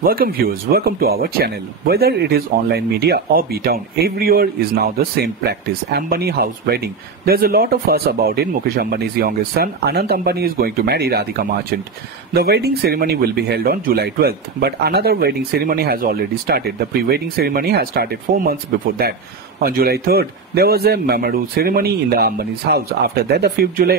Welcome viewers, welcome to our channel. Whether it is online media or B-Town, everywhere is now the same practice, Ambani house wedding. There's a lot of fuss about it. Mukesh Ambani's youngest son, Anant Ambani is going to marry Radhika Merchant. The wedding ceremony will be held on July 12th, but another wedding ceremony has already started. The pre-wedding ceremony has started four months before that. On July 3rd, there was a Mameru ceremony in the Ambani's house. After that, the 5th July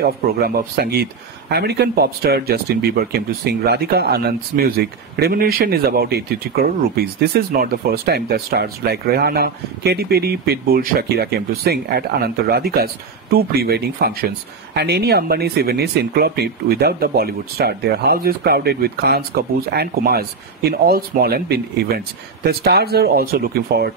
of program of Sangeet. American pop star Justin Bieber came to sing Radhika Anand's music. Remuneration is about 83 crore rupees. This is not the first time that stars like Rihanna, Katy Perry, Pitbull, Shakira came to sing at Anant Radhika's two pre-wedding functions. And any Ambani's event is incomplete without the Bollywood star. Their house is crowded with Khans, Kapoors and Kumars in all small and big events. The stars are also looking forward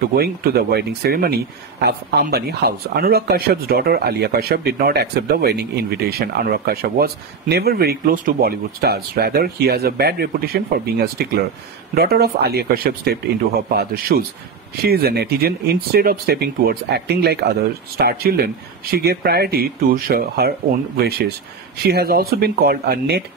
to going to the wedding ceremony Ambani house. Anurag Kashyap's daughter Alia Kashyap did not accept the wedding invitation. Anurag Kashyap was never very close to Bollywood stars. Rather, he has a bad reputation for being a stickler. Daughter of Alia Kashyap stepped into her father's shoes. She is a netizen. Instead of stepping towards acting like other star children, she gave priority to show her own wishes. She has also been called a net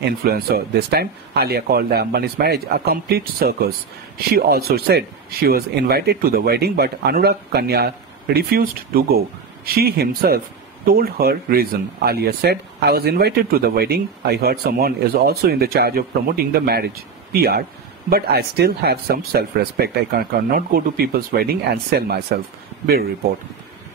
influencer. This time, Alia called the Ambani's marriage a complete circus. She also said she was invited to the wedding, but Anurag Kanya refused to go. She himself told her reason. Alia said, I was invited to the wedding. I heard someone is also in the charge of promoting the marriage. PR. But I still have some self-respect. I cannot go to people's wedding and sell myself. Bureau report.